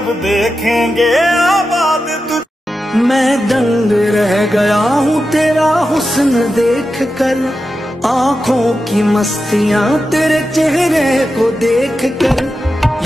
جب دیکھیں گے آباد میں دنگ رہ گیا ہوں تیرا حسن دیکھ کر۔ آنکھوں کی مستیاں تیرے چہرے کو دیکھ کر۔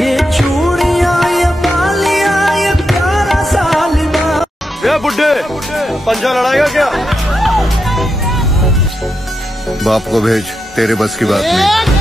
یہ چوڑیاں یہ بالیاں یہ پیارا سالمہ اے بڑھے پنجا لڑائے گا کیا؟ باپ کو بھیج تیرے بس کی بات نہیں۔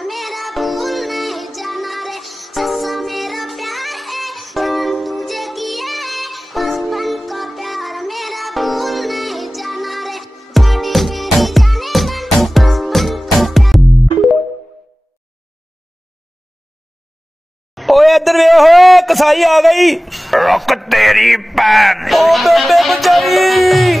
کسائی آ گئی۔ رک تیری پین او بیٹے بچائی۔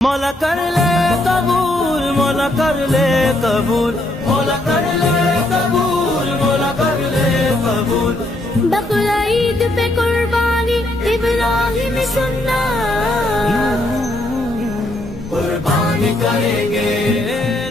مولا کر لے قبول مولا کر لے قبول۔ مولا کر عید پہ قربانی ابراہیم سننا قربانی کریں گے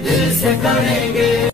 دل سے کریں گے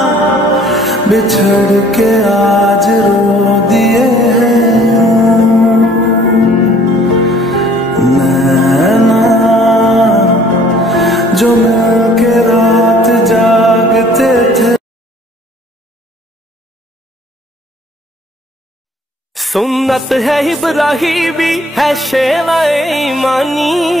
سنت ہے ابراہیمی، ہے شیوا ایمانی۔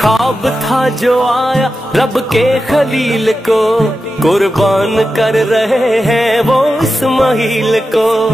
خواب تھا جو آیا رب کے خلیل کو، قربان کر رہے ہیں وہ اسماعیل کو۔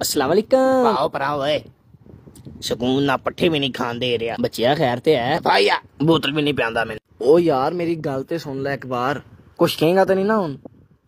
السلام علیکم۔ آؤ پرا ہوئے سکون نہ پٹھے بھی نہیں کھان دے رہا۔ بچیا خیر تے ہے۔ بھائی بوتل بھی نہیں پیاندا میں۔ او یار میری گل سن لے ایک بار کچھ کہیں گا تے نہیں نا ہن؟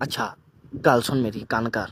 اچھا۔ گل سن میری کان کر۔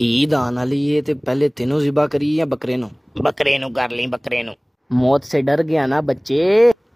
عید آن والی تے پہلے تینوں زبا کری یا بکرے نو بکرے نو کر لیں بکرے نو موت سے ڈر گیا نا بچے۔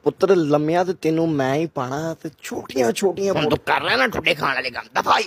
پتر لمیا تے تینوں میں ہی پانا تے چھوٹیاں چھوٹیاں ہن تو کر رہا نا ٹھڈے کھان والے گم دفاع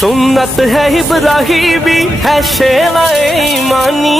سنت ہے ابراہیمی ہے شیلا ایمانی۔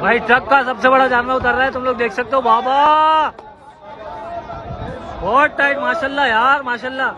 بھائی ٹرک کا سب سے بڑا جانور اتر رہا ہے تم لوگ دیکھ سکتے ہو بابا! بہت ٹائٹ ماشاءاللہ یار ماشاءاللہ۔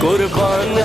قربان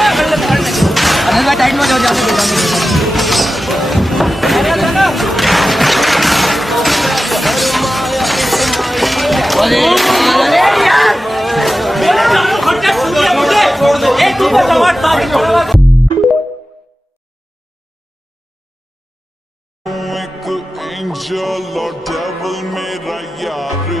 yarı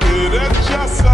kıracağız